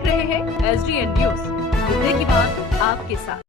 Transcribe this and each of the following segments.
देख रहे हैं एस डी एन न्यूज़ मुद्दे की बात आपके साथ।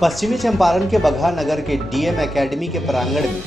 पश्चिमी चंपारण के बघा नगर के डीएम एकेडमी के प्रांगण में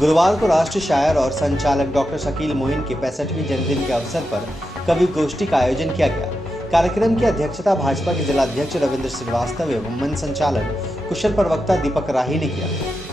गुरुवार को राष्ट्रीय शायर और संचालक डॉक्टर शकील मोहिन के पैंसठवीं जन्मदिन के अवसर पर कवि गोष्ठी का आयोजन किया गया। कार्यक्रम की अध्यक्षता भाजपा के जिला अध्यक्ष रविंद्र श्रीवास्तव एवं मन संचालक कुशल प्रवक्ता दीपक राही ने किया।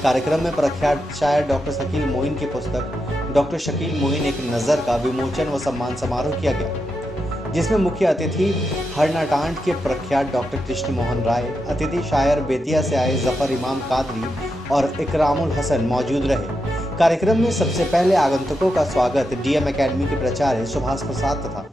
कार्यक्रम में प्रख्यात शायर डॉक्टर शकील मोइन की पुस्तक, डॉक्टर शकील मोइन एक नज़र का विमोचन व सम्मान समारोह किया गया, जिसमें मुख्य अतिथि हरनाटांड के प्रख्यात डॉक्टर कृष्ण मोहन राय, अतिथि शायर बेतिया से आए ज़फ़र इमाम कादरी और इकरामुल हसन मौजूद रहे। कार्यक्रम में सबसे पहले आगंतुकों का स्वागत डीएम एकेडमी के प्राचार्य सुभाष प्रसाद तथा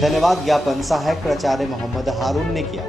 धन्यवाद ज्ञापन सहायक प्राचार्य मोहम्मद हारून ने किया।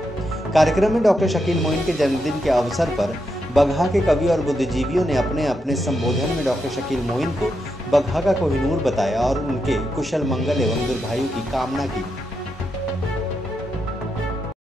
कार्यक्रम में डॉक्टर शकील मोइन के जन्मदिन के अवसर पर बगहा के कवि और बुद्धिजीवियों ने अपने अपने संबोधन में डॉक्टर शकील मोइन को बगहा का कोहिनूर बताया और उनके कुशल मंगल एवं दुर्भायु की कामना की।